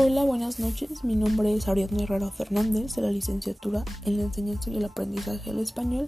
Hola, buenas noches. Mi nombre es Ariadna Herrera Fernández, de la licenciatura en la enseñanza y el aprendizaje del español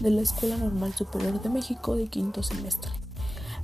de la Escuela Normal Superior de México de quinto semestre.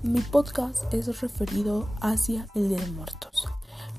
Mi podcast es referido hacia el Día de Muertos.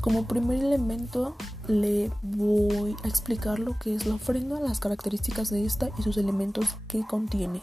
Como primer elemento le voy a explicar lo que es la ofrenda, las características de esta y sus elementos que contiene.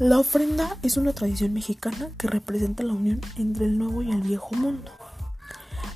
La ofrenda es una tradición mexicana que representa la unión entre el nuevo y el viejo mundo.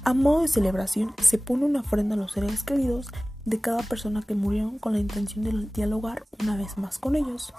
A modo de celebración, se pone una ofrenda a los seres queridos de cada persona que murieron con la intención de dialogar una vez más con ellos.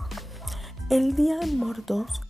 El Día de Muertos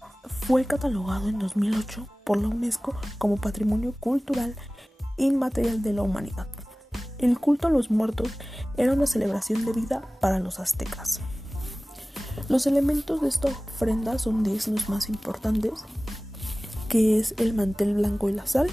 fue catalogado en 2008 por la UNESCO como Patrimonio Cultural Inmaterial de la Humanidad. El culto a los muertos era una celebración de vida para los aztecas. Los elementos de esta ofrenda son 10 los más importantes, que es el mantel blanco y la sal.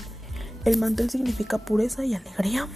El mantel significa pureza y alegría,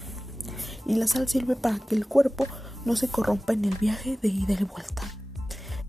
y la sal sirve para que el cuerpo no se corrompa en el viaje de ida y vuelta.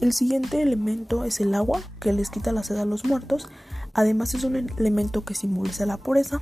El siguiente elemento es el agua, que les quita la sed a los muertos. Además es un elemento que simboliza la pureza.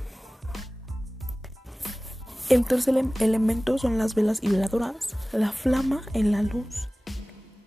El tercer elemento son las velas y veladoras, la flama en la luz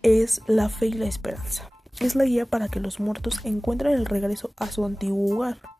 es la fe y la esperanza. Es la guía para que los muertos encuentren el regreso a su antiguo hogar.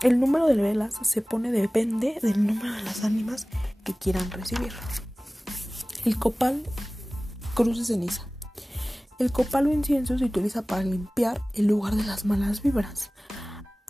El número de velas se pone depende del número de las ánimas que quieran recibir. El copal, cruz de ceniza. El copal o incienso se utiliza para limpiar el lugar de las malas vibras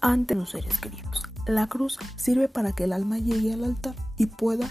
ante los seres queridos. La cruz sirve para que el alma llegue al altar y pueda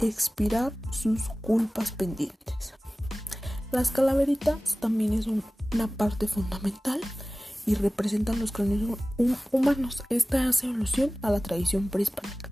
expirar sus culpas pendientes. Las calaveritas también es una parte fundamental y representan los cráneos humanos. Esta hace alusión a la tradición prehispánica.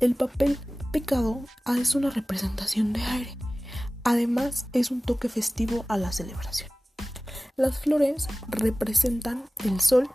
El papel picado es una representación de aire. Además, es un toque festivo a la celebración. Las flores representan el sol,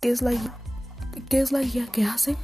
que es la, que, es la guía que hace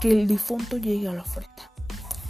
que el difunto llegue a la ofrenda.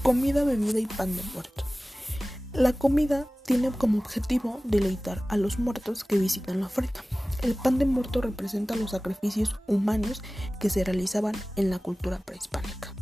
Comida, bebida y pan de muerto. La comida tiene como objetivo deleitar a los muertos que visitan la ofrenda. El pan de muerto representa los sacrificios humanos que se realizaban en la cultura prehispánica.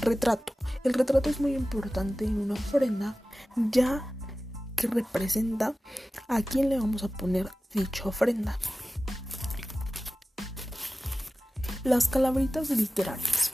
Retrato. El retrato es muy importante en una ofrenda ya que representa a quién le vamos a poner dicha ofrenda. Las calaveritas literarias.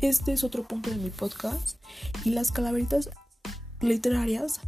Este es otro punto de mi podcast y las calaveritas literarias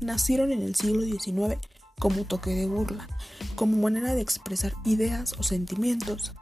nacieron en el siglo XIX como toque de burla, como manera de expresar ideas o sentimientos.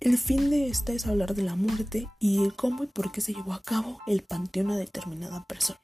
El fin de esta es hablar de la muerte y el cómo y por qué se llevó a cabo el panteón a determinada persona.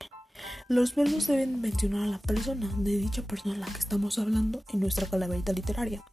Los versos deben mencionar a la persona de dicha persona a la que estamos hablando en nuestra calaverita literaria.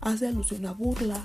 Hace alusión a burla,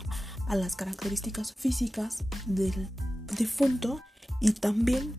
a las características físicas del difunto y también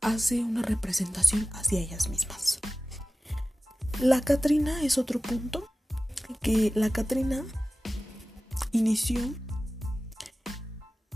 hace una representación hacia ellas mismas. La Catrina es otro punto que la Catrina inició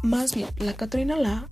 más bien la Catrina la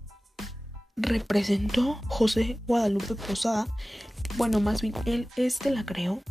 representó José Guadalupe Posada bueno más bien él este la creó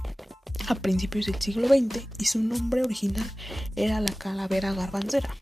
a principios del siglo XX y su nombre original era la calavera garbancera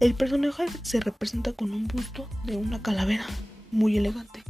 el personaje se representa con un busto de una calavera muy elegante,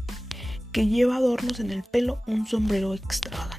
que lleva adornos en el pelo, un sombrero extravagante.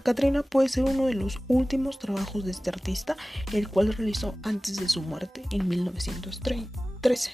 La Catrina puede ser uno de los últimos trabajos de este artista, el cual realizó antes de su muerte en 1913.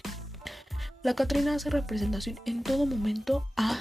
La Catrina hace representación en todo momento a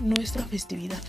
nuestra festividad.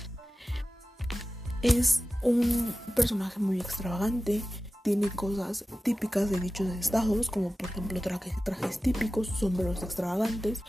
Es un personaje muy extravagante, tiene cosas típicas de dichos estados, como por ejemplo trajes, trajes típicos, sombreros extravagantes,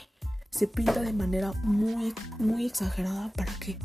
se pinta de manera muy, muy exagerada para que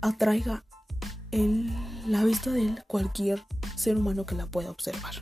atraiga la vista de cualquier ser humano que la pueda observar.